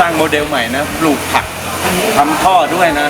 ร้างโมเดลใหม่นะปลูกผักทำท่อด้วยนะ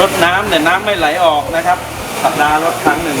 รดน้ำเนี่ยน้ำไม่ไหลออกนะครับสัปดาห์รดครั้งหนึ่ง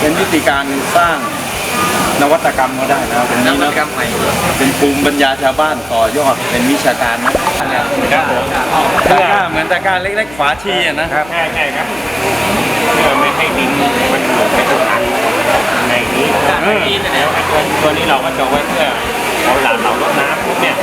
เป็นวิธีการสร้างนวัตกรรมก็ได้นะเป็นนนี้วัตนะกรรมใหม่เป็นภูมิปัญญาชาวบ้านต่อยอดเป็นวิชาการนะครับผมตะกร้าเหมือนตะกร้าเล็กๆฝาชีอะนะใช่ใช่ครับเพื่อไม่ให้ดินมันหลงไปทุกอันในนี้แล้วตัวตัวนี้เราก็จะไว้เพื่อเอาหลานเราลดน้ำปุ๊บเนี่ย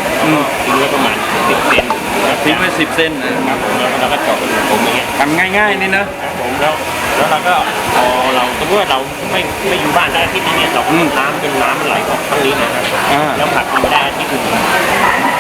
ทิ้งไว้สิบเส้นนะครับผมแล้วเราก็เจาะเป็นผมอย่างเงี้ยทำง่ายๆนี่นะครับผมแล้วแล้วเราก็พอเราสมมติว่าเราไม่ไม่อยู่บ้านได้อาที่นี้เนี่ยเราก็อืมน้ำเป็นน้ำมันไหลออกทางนี้นะครับอ่า แล้วผักมันไม่ได้อาที่อื่น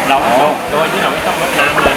เราอ๋อโดยที่เราไม่ต้องลดน้ำเลย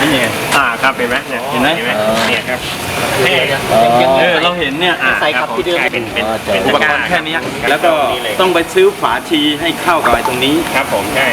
นี่ไง อ่าครับเห็นไหมเนี่ยเห็นไหม เนี่ยครับเท่เออเราเห็นเนี่ยอ่าครับที่เดิม เป็นเป็นเป็นอุปกรณ์แค่เนี้ยแล้วก็ต้องไปซื้อฝาชีให้เข้ากับไอ้ตรงนี้ ครับผมใช่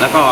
แล้วก็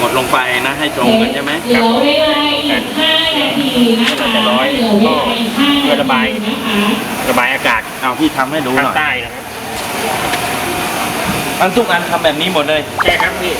กดลงไปนะให้ตรงกันใช่ไหมเหลือเวลาอีก5นาทีนะคะเหลือเวลาอีก5นาทีนะคะระบายอากาศเอาพี่ทำให้ดูหทางน่อยใต้นะครับอันทุกอันทำแบบนี้หมดเลย ใช่ครับพี่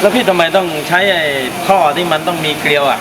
แล้วพี่ทำไมต้องใช้ไอ้ท่อที่มันต้องมีเกลียวอะ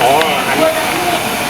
อ๋ออันนี้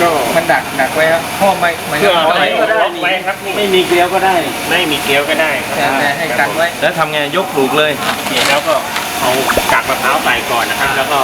ก็มันดักดักไว้ครับเพราะไม่ไม่เพื่อเอาอะไรไว้ล็อกไว้ครับนี่ไม่มีเกลียวก็ได้ ไม่มีเกลียวก็ได้คแต่รับแต่ให้กันไว้แล้วทำไงยกปลูกเลยนี่แล้วก็เอากากมะพร้าวใส่ก่อนนะครับ แล้วก็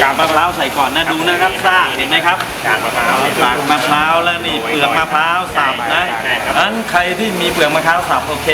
กากมะพร้าวใส่ก่อนนะดูนะครับซากเห็นไหมครับกากมะพร้าวกากมะพร้าวแล้วนี่เปลือกมะพร้าวสับนะใช่ครับอันใครที่มีเปลือกมะพร้าวสับโอเค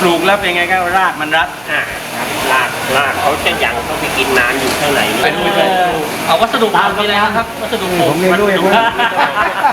ปลูกแล้วเป็นไงก็รากมันรัดอ่าครับลากลากเขาจะยังเขาไปกินนานอยู่ข้างในไปดูเลยเอาวัสดุตามมีอะไรบ้างครับวัสดุปลูกมันดู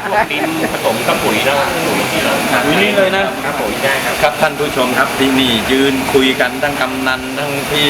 พวกดินผสมกับปุ๋ยแล้วปุ๋ยที่เราปุ๋ยนี่เลยนะครับปุ๋ยได้ครับครับท่านผู้ชมครับที่นี่ยืนคุยกันทั้งกำนันทั้งพี่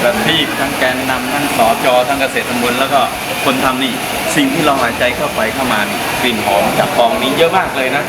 ประทีปทั้งแกนนำทั้งสอจอทั้งเกษตรตำบลแล้วก็คนทำนี่สิ่งที่เราหายใจเข้าไปเข้ามานี่กลิ่นหอมจากกองนี้เยอะมากเลยนะ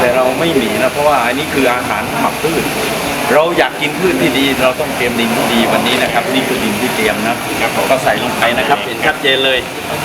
แต่เราไม่หนีนะเพราะว่าอันนี้คืออาหารหมักพืช เราอยากกินพืชที่ดี เราต้องเตรียมดินที่ดีวันนี้นะครับนี่คือดินที่เตรียมนะครับก็ใส่ลงไปนะครับเห็นชัดเจนเลย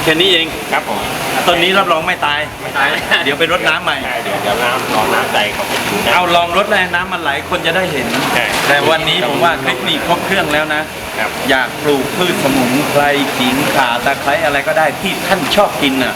แค่นี้เองครับผมต้นนี้รับรองไม่ตาย ไม่ตาย เดี๋ยวไปรดน้ำใหม่ใช่เดี๋ยวเดี๋ยวน้ำรอน้ำใจเขาไปกินนะเอาลองรถแรงน้ำมันไหลคนจะได้เห็นใช่แต่วันนี้ผมว่าคลิปนี้ครบเครื่องแล้วนะครับอยากปลูกพืชสมุนไพรขิงข่าตะไคร้อะไรก็ได้ที่ท่านชอบกินน่ะ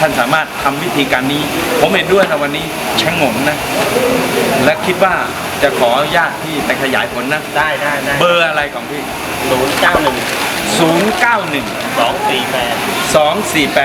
ท่านสามารถทำวิธีการนี้ ผมเห็นด้วยนะวันนี้ช่างหงนะ และคิดว่า จะขออนุญาตที่ไปขยายผลนะ ได้ได้ได้เบอร์อะไรของพี่ ศูนย์เก้าหนึ่ง091 สองสี่แป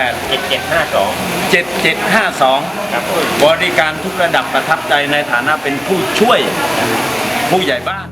ด248 เจ็ดเจ็ดห้าสอง7752 ครับบริการทุกระดับประทับใจในฐานะเป็นผู้ช่วยผู้ใหญ่บ้าน